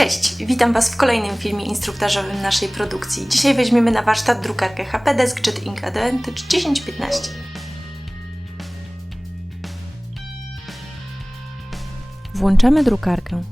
Cześć, witam Was w kolejnym filmie instruktażowym naszej produkcji. Dzisiaj weźmiemy na warsztat drukarkę HP DeskJet Ink Advantage 1015. Włączamy drukarkę.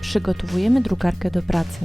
Przygotowujemy drukarkę do pracy.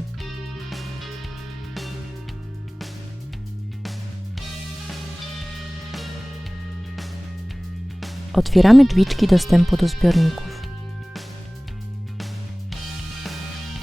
Otwieramy drzwiczki dostępu do zbiorników.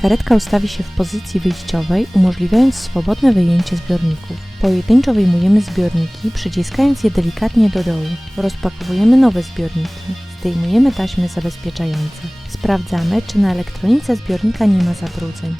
Karetka ustawi się w pozycji wyjściowej, umożliwiając swobodne wyjęcie zbiorników. Pojedynczo wyjmujemy zbiorniki, przyciskając je delikatnie do dołu. Rozpakowujemy nowe zbiorniki. Zdejmujemy taśmy zabezpieczające. Sprawdzamy, czy na elektronice zbiornika nie ma zabrudzeń.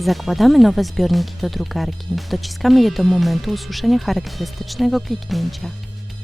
Zakładamy nowe zbiorniki do drukarki. Dociskamy je do momentu usłyszenia charakterystycznego kliknięcia.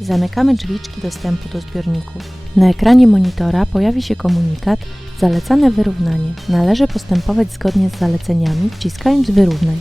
Zamykamy drzwiczki dostępu do zbiorników. Na ekranie monitora pojawi się komunikat Zalecane wyrównanie. Należy postępować zgodnie z zaleceniami, wciskając wyrównaj.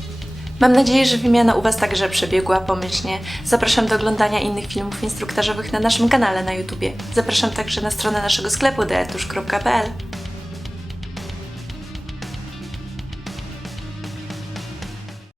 Mam nadzieję, że wymiana u Was także przebiegła pomyślnie. Zapraszam do oglądania innych filmów instruktażowych na naszym kanale na YouTubie. Zapraszam także na stronę naszego sklepu deetusz.pl.